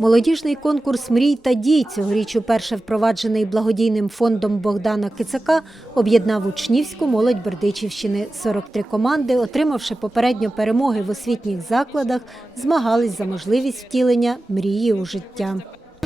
Молодіжний конкурс мрій та дій цьогоріч уперше впроваджений благодійним фондом Богдана Кицака об'єднав учнівську молодь Бердичівщини. 43 команди, отримавши попередньо перемоги в освітніх закладах, змагались за можливість втілення мрії у життя.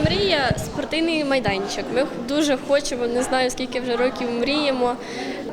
Мрія спортивний майданчик. Ми дуже хочемо, не знаю скільки вже років мріємо.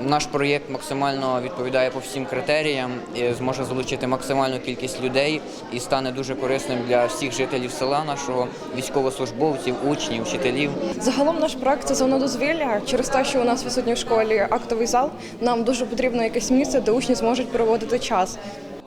Наш проєкт максимально відповідає по всім критеріям, і зможе залучити максимальну кількість людей і стане дуже корисним для всіх жителів села нашого, військовослужбовців, учнів, вчителів. Загалом наш проект це зона дозвілля. Через те, що у нас відсутній в школі актовий зал, нам дуже потрібно якесь місце, де учні зможуть проводити час.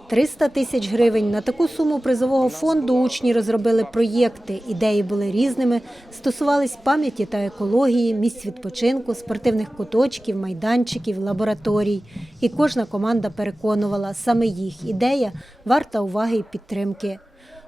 300 тисяч гривень. На таку суму призового фонду учні розробили проєкти. Ідеї були різними, стосувались пам'яті та екології, місць відпочинку, спортивних куточків, майданчиків, лабораторій. І кожна команда переконувала, саме їх ідея варта уваги і підтримки.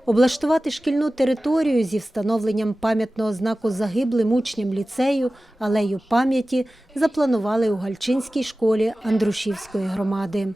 Облаштувати шкільну територію зі встановленням пам'ятного знаку загиблим учням ліцею алею пам'яті запланували у Гальчинській школі Андрушівської громади.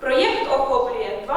Проєкт охоплює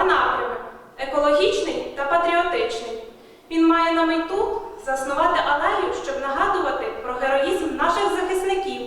напрями екологічний та патріотичний. Він має на мету заснувати алею, щоб нагадувати про героїзм наших захисників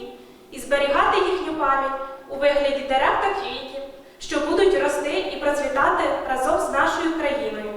і зберігати їхню пам'ять у вигляді дерев та квітів, що будуть рости і процвітати разом з нашою країною.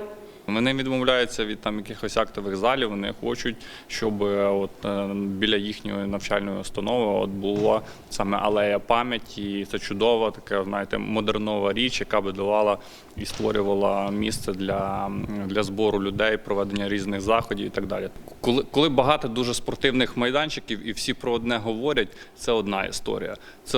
Вони відмовляються від там якихось актових залів. Вони хочуть, щоб е, от е, біля їхньої навчальної установи от була саме алея пам'яті. Це чудова, така знаєте, модернова річ, яка би давала і створювала місце для, для збору людей, проведення різних заходів і так далі. Коли, коли багато дуже спортивних майданчиків і всі про одне говорять, це одна історія. Це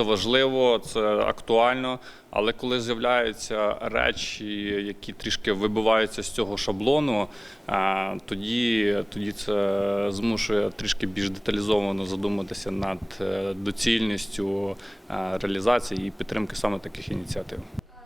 важливо, це актуально. Але коли з'являються речі, які трішки вибиваються з цього шаблону, е, тоді, тоді це змушує трішки більш деталізовано задуматися над е, доцільністю е, реалізації і підтримки саме таких ініціатив.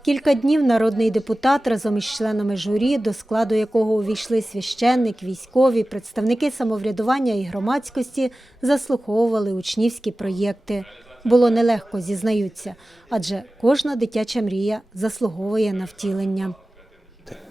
Кілька днів народний депутат разом із членами журі, до складу якого увійшли священник, військові, представники самоврядування і громадськості, заслуховували учнівські проєкти. Було нелегко, зізнаються, адже кожна дитяча мрія заслуговує на втілення.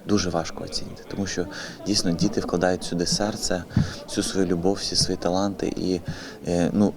Дуже важко оцінити, тому що дійсно діти вкладають сюди серце, всю свою любов, всі свої таланти. І е, ну,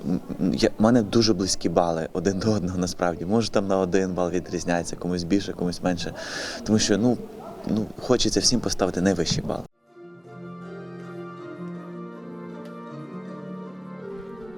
я, в мене дуже близькі бали один до одного насправді. Може там на один бал відрізняється, комусь більше, комусь менше. Тому що ну, ну, хочеться всім поставити найвищий бал.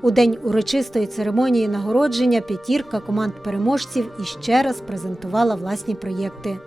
У день урочистої церемонії нагородження п'ятірка команд переможців іще раз презентувала власні проєкти.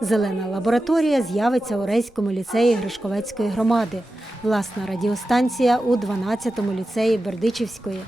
Зелена лабораторія з'явиться у Рейському ліцеї Гришковецької громади, власна радіостанція у 12-му ліцеї Бердичівської.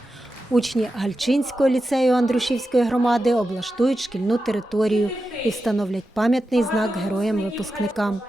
Учні Гальчинського ліцею Андрушівської громади облаштують шкільну територію і встановлять пам'ятний знак героям-випускникам.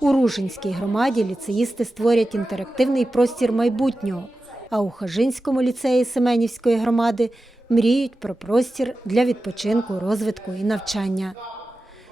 У Ружинській громаді ліцеїсти створять інтерактивний простір майбутнього. А у Хажинському ліцеї Семенівської громади мріють про простір для відпочинку, розвитку і навчання.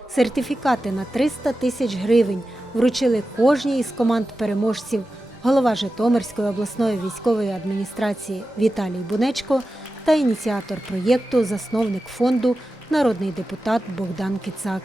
Сертифікати на 300 тисяч гривень вручили кожній із команд переможців голова Житомирської обласної військової адміністрації Віталій Бунечко та ініціатор проєкту, засновник фонду, народний депутат Богдан Кицак.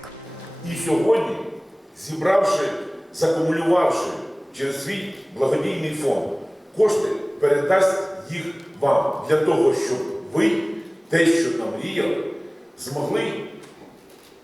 І сьогодні, зібравши, закумулювавши через свій благодійний фонд кошти, передасть їх вам для того, щоб ви те, що намріяли, змогли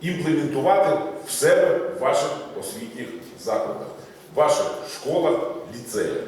імплементувати в себе в ваших освітніх закладах, в ваших школах, ліцеях.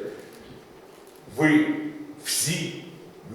Ви всі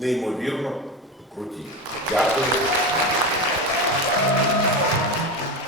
неймовірно круті. Дякую.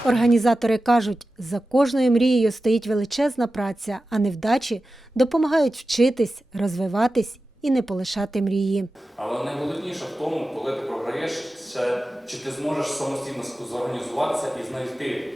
Організатори кажуть, за кожною мрією стоїть величезна праця, а невдачі допомагають вчитись, розвиватись і не полишати мрії. Але найголовніше в тому, коли ти програєш, це чи ти зможеш самостійно зорганізуватися і знайти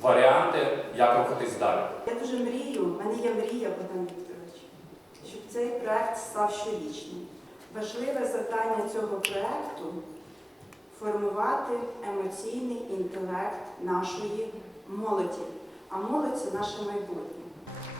варіанти, як рухатись далі. Я дуже мрію, в мене є мрія, Богдан Вікторович, щоб цей проект став щорічним. Важливе завдання цього проекту формувати емоційний інтелект нашої молоді. А молодь це наше майбутнє.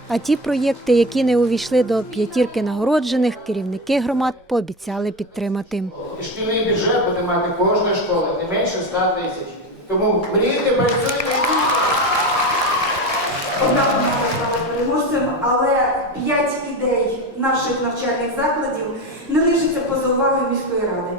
А ті проєкти, які не увійшли до п'ятірки нагороджених, керівники громад пообіцяли підтримати. І шкільний бюджет буде мати кожна школа не менше 100 тисяч. Тому мрійте, працюйте і дійте. Одна переможцем, але п'ять ідей наших навчальних закладів не лишиться поза увагою міської ради.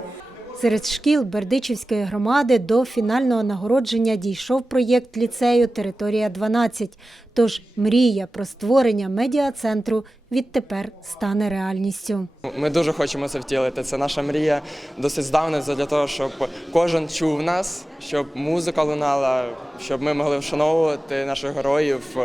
Серед шкіл Бердичівської громади до фінального нагородження дійшов проєкт ліцею Територія 12. Тож мрія про створення медіа-центру відтепер стане реальністю. Ми дуже хочемо це втілити. Це наша мрія досить здавна для того, щоб кожен чув нас, щоб музика лунала, щоб ми могли вшановувати наших героїв.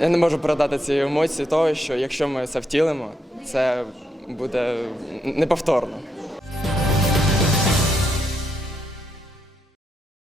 Я не можу передати ці емоції того, що якщо ми це втілимо, це буде неповторно.